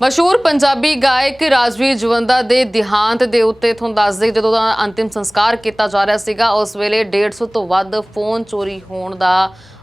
ਮਸ਼ਹੂਰ ਪੰਜਾਬੀ ਗਾਇਕ ਰਾਜਵੀਰ ਜਵੰਦਾ ਦੇ ਦਿਹਾਂਤ ਦੇ ਉੱਤੇ ਤੁਹਾਨੂੰ ਦੱਸ ਦੇ ਜਦੋਂ ਦਾ ਅੰਤਿਮ ਸੰਸਕਾਰ ਕੀਤਾ ਜਾ ਰਿਹਾ ਸੀਗਾ, ਉਸ ਵੇਲੇ 150 ਤੋਂ ਵੱਧ ਫੋਨ ਚੋਰੀ ਹੋਣ ਦਾ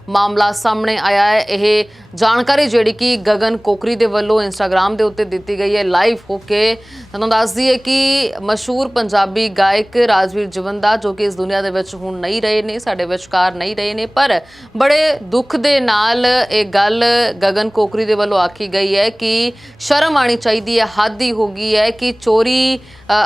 ਮਾਮਲਾ ਸਾਹਮਣੇ ਆਇਆ ਹੈ। ਇਹ ਜਾਣਕਾਰੀ ਜਿਹੜੀ ਕਿ ਗਗਨ ਕੋਕਰੀ ਦੇ ਵੱਲੋਂ ਇੰਸਟਾਗ੍ਰam ਦੇ ਉੱਤੇ ਦਿੱਤੀ ਗਈ ਹੈ। ਲਾਈਵ ਹੋ ਕੇ ਤੁਹਾਨੂੰ ਦੱਸਦੀ ਹੈ ਕਿ ਮਸ਼ਹੂਰ ਪੰਜਾਬੀ ਗਾਇਕ ਰਾਜਵੀਰ ਜਵੰਦਾ, ਜੋ ਕਿ ਇਸ ਦੁਨੀਆ ਦੇ ਵਿੱਚ ਹੁਣ ਨਹੀਂ ਰਹੇ ਨੇ, ਸਾਡੇ ਵਿਚਕਾਰ ਨਹੀਂ ਰਹੇ ਨੇ, ਪਰ ਬੜੇ ਦੁੱਖ ਦੇ ਨਾਲ ਇਹ ਗੱਲ ਗਗਨ ਕੋਕਰੀ ਦੇ ਵੱਲੋਂ ਆਖੀ ਗਈ ਹੈ ਕਿ ਸ਼ਰਮ ਆਣੀ ਚਾਹੀਦੀ ਹੈ, ਹੱਦ ਹੀ ਹੋ ਗਈ ਹੈ ਕਿ ਚੋਰੀ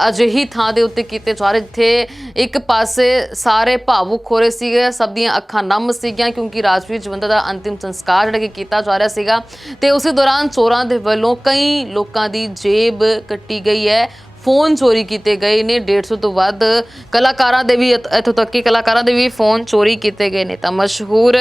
ਅਜਿਹੀ ਥਾਂ ਦੇ ਉੱਤੇ ਕੀਤੇ ਜਾ ਰਹੇ ਜਿੱਥੇ ਇੱਕ ਪਾਸੇ ਸਾਰੇ ਭਾਵੁਕ ਹੋ ਰਹੇ ਸੀਗੇ, ਸਭ ਦੀਆਂ ਅੱਖਾਂ ਨਮ ਸੀਗੀਆਂ ਕਿਉਂਕਿ ਰਾਜਵੀਰ ਜਵੰਦਾ ਦਾ ਅੰਤਿਮ ਸੰਸਕਾਰ ਜਿਹੜਾ ਕਿ ਕੀਤਾ ਜਾ ਰਿਹਾ ਸੀਗਾ। ਤੇ ਉਸੇ ਦੌਰਾਨ ਚੋਰਾਂ ਦੇ ਵੱਲੋਂ ਕਈ ਲੋਕਾਂ ਦੀ ਜੇਬ ਕੱਟੀ ਗਈ ਹੈ, ਫੋਨ ਚੋਰੀ ਕੀਤੇ ਗਏ ਨੇ 150 ਤੋਂ ਵੱਧ ਕਲਾਕਾਰਾਂ ਦੇ ਵੀ, ਇੱਥੋਂ ਤੱਕ ਕਿ ਕਲਾਕਾਰਾਂ ਦੇ ਵੀ ਫੋਨ ਚੋਰੀ ਕੀਤੇ ਗਏ ਨੇ। ਤਾਂ ਮਸ਼ਹੂਰ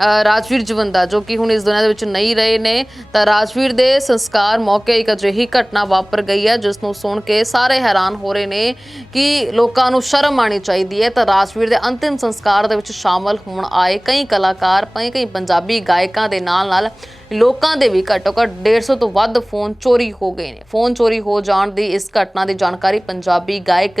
ਰਾਜਵੀਰ ਜਵੰਦਾ, ਜੋ ਕਿ ਹੁਣ ਇਸ ਦੁਨੀਆ ਦੇ ਵਿੱਚ ਨਹੀਂ ਰਹੇ ਨੇ, ਤਾਂ ਰਾਜਵੀਰ ਦੇ ਸੰਸਕਾਰ ਮੌਕੇ ਇੱਕ ਅਜਿਹੀ ਘਟਨਾ ਵਾਪਰ ਗਈ ਹੈ, ਜਿਸ ਨੂੰ ਸੁਣ ਕੇ ਸਾਰੇ ਹੈਰਾਨ ਹੋ ਰਹੇ ਨੇ ਕਿ ਲੋਕਾਂ ਨੂੰ ਸ਼ਰਮ ਆਣੀ ਚਾਹੀਦੀ ਹੈ। ਤਾਂ ਰਾਜਵੀਰ ਦੇ ਅੰਤਿਮ ਸੰਸਕਾਰ ਦੇ ਵਿੱਚ ਸ਼ਾਮਲ ਹੋਣ ਆਏ ਕਈ ਕਲਾਕਾਰ ਕਈ ਕਈ ਪੰਜਾਬੀ ਗਾਇਕਾਂ ਦੇ ਨਾਲ ਨਾਲ ਲੋਕਾਂ ਦੇ ਵੀ ਘੱਟੋ ਘੱਟ 150 ਤੋਂ ਵੱਧ ਫੋਨ ਚੋਰੀ ਹੋ ਗਏ ਨੇ। ਫੋਨ ਚੋਰੀ ਹੋ ਜਾਣ ਦੀ ਇਸ ਘਟਨਾ ਦੀ ਜਾਣਕਾਰੀ ਪੰਜਾਬੀ ਗਾਇਕ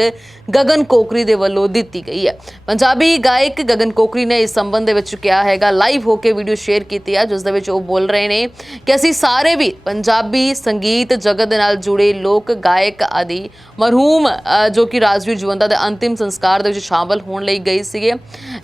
ਗਗਨ ਕੋਕਰੀ ਦੇ ਵੱਲੋਂ ਦਿੱਤੀ ਗਈ ਹੈ। ਪੰਜਾਬੀ ਗਾਇਕ ਗਗਨ ਕੋਕਰੀ ਨੇ ਇਸ ਸੰਬੰਧ ਦੇ ਵਿੱਚ ਕਿਹਾ ਹੈਗਾ ਲਾਈਵ ਹੋ ਕੇ ਵੀਡੀਓ ਸ਼ੇਅਰ ਕੀਤੀ ਹੈ, ਜਿਸ ਦੇ ਵਿੱਚ ਉਹ ਬੋਲ ਰਹੇ ਨੇ ਕਿ ਅਸੀਂ ਸਾਰੇ ਵੀ ਪੰਜਾਬੀ ਸੰਗੀਤ ਜਗਤ ਦੇ ਨਾਲ ਜੁੜੇ ਲੋਕ ਗਾਇਕ ਆਦਿ ਮਰਹੂਮ ਜੋ ਕਿ ਰਾਜਵੀਰ ਜਵੰਦਾ ਦੇ ਅੰਤਿਮ ਸੰਸਕਾਰ ਦੇ ਵਿੱਚ ਸ਼ਾਮਲ ਹੋਣ ਲਈ ਗਏ ਸੀਗੇ।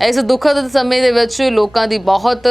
ਇਸ ਦੁਖਦ ਸਮੇਂ ਦੇ ਵਿੱਚ ਲੋਕਾਂ ਦੀ ਬਹੁਤ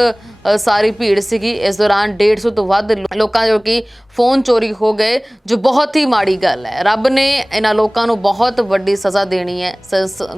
ਸਾਰੀ ਭੀੜ ਸੀਗੀ। ਇਸ ਦੌਰਾਨ 150 ਤੋਂ ਵੱਧ ਲੋਕਾਂ ਜੋ ਕਿ ਫੋਨ ਚੋਰੀ ਹੋ ਗਏ, ਜੋ ਬਹੁਤ ਹੀ ਮਾੜੀ ਗੱਲ ਹੈ। ਰੱਬ ਨੇ ਇਹਨਾਂ ਲੋਕਾਂ ਨੂੰ ਬਹੁਤ ਵੱਡੀ ਸਜ਼ਾ ਦੇਣੀ ਹੈ।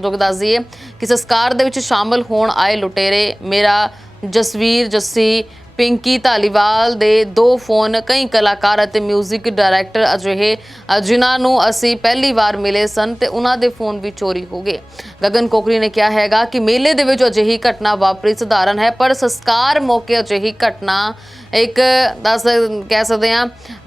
ਜੋ ਕਿ ਦੱਸ ਦਈਏ ਕਿ ਸੰਸਕਾਰ ਦੇ ਵਿੱਚ ਸ਼ਾਮਲ ਹੋਣ ਆਏ ਲੁਟੇਰੇ, ਮੇਰਾ ਜਸਵੀਰ, ਜੱਸੀ ਪਿੰਕੀ ਧਾਲੀਵਾਲ ਦੇ ਦੋ ਫੋਨ, ਕਈ ਕਲਾਕਾਰ ਅਤੇ 뮤직 ਡਾਇਰੈਕਟਰ ਅਜਿਹੇ ਜਿਨ੍ਹਾਂ ਨੂੰ ਅਸੀਂ ਪਹਿਲੀ ਵਾਰ ਮਿਲੇ ਸਨ ਤੇ ਉਹਨਾਂ ਦੇ ਫੋਨ ਵੀ ਚੋਰੀ ਹੋ ਗਏ। ਗਗਨ ਕੋਕਰੀ ਨੇ ਕਿਹਾ ਹੈਗਾ ਕਿ ਮੇਲੇ ਦੇ ਵਿੱਚ ਅਜਿਹੀ ਘਟਨਾ ਵਾਪਰੀ ਸਧਾਰਨ ਹੈ, ਪਰ ਸੰਸਕਾਰ ਮੌਕੇ ਅਜਿਹੀ ਘਟਨਾ ਇੱਕ, ਦੱਸ, ਕਹਿ ਸਕਦੇ ਆ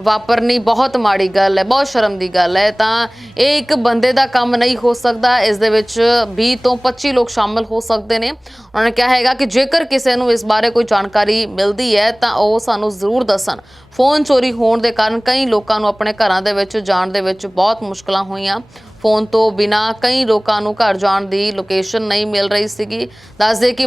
ਵਾਪਰਨੀ ਬਹੁਤ ਮਾੜੀ ਗੱਲ ਹੈ, ਬਹੁਤ ਸ਼ਰਮ ਦੀ ਗੱਲ ਹੈ। ਤਾਂ ਇਹ ਇੱਕ ਬੰਦੇ ਦਾ ਕੰਮ ਨਹੀਂ ਹੋ ਸਕਦਾ, ਇਸ ਦੇ ਵਿੱਚ 20 ਤੋਂ 25 ਲੋਕ ਸ਼ਾਮਲ ਹੋ ਸਕਦੇ ਨੇ। ਉਹਨਾਂ ਨੇ ਕਿਹਾ ਹੈਗਾ ਕਿ ਜੇਕਰ ਕਿਸੇ ਨੂੰ ਇਸ ਬਾਰੇ ਕੋਈ ਜਾਣਕਾਰੀ ਮਿਲ ਮਿਲਦੀ ਹੈ, ਤਾਂ ਉਹ ਸਾਨੂੰ ਜ਼ਰੂਰ ਦੱਸਣ। ਫੋਨ ਚੋਰੀ ਹੋਣ ਦੇ ਕਾਰਨ ਕਈ ਲੋਕਾਂ ਨੂੰ ਆਪਣੇ ਘਰਾਂ ਦੇ ਵਿੱਚ ਜਾਣ ਦੇ ਵਿੱਚ ਬਹੁਤ ਮੁਸ਼ਕਲਾਂ ਹੋਈਆਂ। ਫੋਨ ਤੋਂ ਬਿਨਾ ਕਈ ਲੋਕਾਂ ਨੂੰ ਘਰ ਜਾਣ ਦੀ ਲੋਕੇਸ਼ਨ ਨਹੀਂ ਮਿਲ ਰਹੀ ਸੀਗੀ। ਦੱਸਦੇ ਕਿ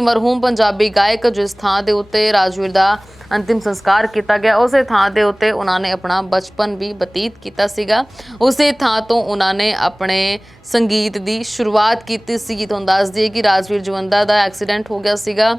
ਮਰਹੂਮ ਪੰਜਾਬੀ ਗਾਇਕ ਜਿਸ ਥਾਂ ਦੇ ਉੱਤੇ ਰਾਜਵੀਰ ਦਾ ਅੰਤਿਮ ਸੰਸਕਾਰ ਕੀਤਾ ਗਿਆ, ਉਸੇ ਥਾਂ ਦੇ ਉੱਤੇ ਉਹਨਾਂ ਨੇ ਆਪਣਾ ਬਚਪਨ ਵੀ ਬਤੀਤ ਕੀਤਾ ਸੀਗਾ। ਉਸੇ ਥਾਂ ਤੋਂ ਉਹਨਾਂ ਨੇ ਆਪਣੇ ਸੰਗੀਤ ਦੀ ਸ਼ੁਰੂਆਤ ਕੀਤੀ ਸੀ ਤੁਹਾਨੂੰ ਦੱਸ ਦਈਏ ਕਿ ਰਾਜਵੀਰ ਜਵੰਦਾ ਦਾ ਐਕਸੀਡੈਂਟ ਹੋ ਗਿਆ ਸੀਗਾ।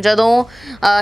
ਜਦੋਂ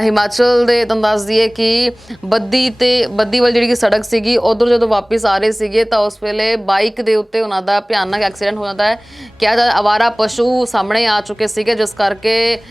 ਹਿਮਾਚਲ ਦੇ ਤੁਹਾਨੂੰ ਦੱਸ ਦਈਏ ਕਿ ਬੱਦੀ ਤੇ, ਬੱਦੀ ਵਾਲੀ ਜਿਹੜੀ ਕਿ ਸੜਕ ਸੀਗੀ, ਉਧਰ ਜਦੋਂ ਵਾਪਸ ਆ ਰਹੇ ਸੀਗੇ ਤਾਂ ਉਸ ਵੇਲੇ ਬਾਈਕ ਦੇ ਉੱਤੇ ਉਹਨਾਂ ਦਾ ਭਿਆਨਕ ਐਕਸੀਡੈਂਟ ਹੋ ਜਾਂਦਾ ਹੈ। ਕਿਹਾ ਜਾਂਦਾ ਅਵਾਰਾ ਪਸ਼ੂ ਸਾਹਮਣੇ ਆ ਚੁੱਕੇ ਸੀਗੇ, ਜਿਸ ਕਰਕੇ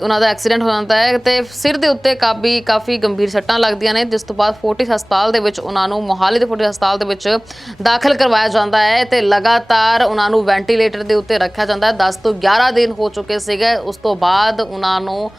ਉਹਨਾਂ ਦਾ ਐਕਸੀਡੈਂਟ ਹੋ ਜਾਂਦਾ ਹੈ ਤੇ ਸਿਰ ਦੇ ਉੱਤੇ ਕਾਫੀ ਕਾਫੀ ਗੰਭੀਰ ਸੱਟਾਂ ਲੱਗਦੀਆਂ ਨੇ, ਜਿਸ ਤੋਂ ਬਾਅਦ ਫੋਰਟਿਸ ਹਸਪਤਾਲ ਦੇ ਵਿੱਚ ਉਹਨਾਂ ਨੂੰ, ਮੋਹਾਲੀ ਦੇ ਫੋਰਟਿਸ ਹਸਪਤਾਲ ਦੇ ਵਿੱਚ ਦਾਖਲ ਕਰਵਾਇਆ ਜਾਂਦਾ ਹੈ ਤੇ ਲਗਾਤਾਰ ਉਹਨਾਂ ਨੂੰ ਵੈਂਟੀਲੇਟਰ ਦੇ ਉੱਤੇ ਰੱਖਿਆ ਜਾਂਦਾ ਹੈ। 10 ਤੋਂ 11 ਦਿਨ ਹੋ ਚੁੱਕੇ ਸੀਗੇ, ਉਸ ਤੋਂ ਬਾਅਦ ਉਹਨਾਂ ਨੂੰ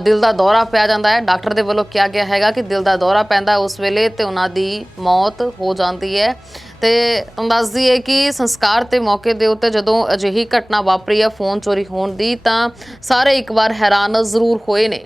ਦਿਲ ਦਾ ਦੌਰਾ ਪਿਆ ਜਾਂਦਾ ਹੈ। ਡਾਕਟਰ ਦੇ ਵੱਲੋਂ ਕਿਹਾ ਗਿਆ ਹੈਗਾ ਕਿ ਦਿਲ ਦਾ ਦੌਰਾ ਪੈਂਦਾ ਉਸ ਵੇਲੇ ਤੇ ਉਹਨਾਂ ਦੀ ਮੌਤ ਹੋ ਜਾਂਦੀ ਹੈ। ਤੇ ਤੁਹਾਨੂੰ ਦੱਸ ਦਈਏ ਕਿ ਸੰਸਕਾਰ ਤੇ ਮੌਕੇ ਦੇ ਉੱਤੇ ਜਦੋਂ ਅਜਿਹੀ ਘਟਨਾ ਵਾਪਰੀ ਹੈ ਫੋਨ ਚੋਰੀ ਹੋਣ ਦੀ, ਤਾਂ ਸਾਰੇ ਇੱਕ ਵਾਰ ਹੈਰਾਨ ਜ਼ਰੂਰ ਹੋਏ ਨੇ।